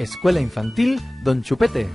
Escuela Infantil Don Chupete.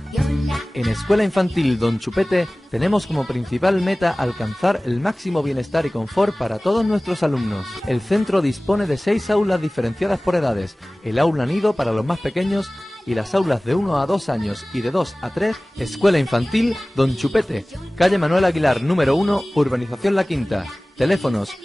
En Escuela Infantil Don Chupete tenemos como principal meta alcanzar el máximo bienestar y confort para todos nuestros alumnos. El centro dispone de seis aulas diferenciadas por edades, el aula nido para los más pequeños y las aulas de 1 a 2 años y de 2 a 3, Escuela Infantil Don Chupete, calle Manuel Aguilar número 1, Urbanización La Quinta. Teléfonos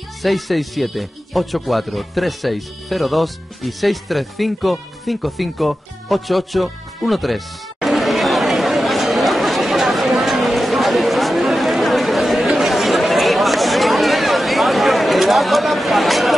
667-843602 y 635-558813. Cuidado con la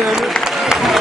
Yeah.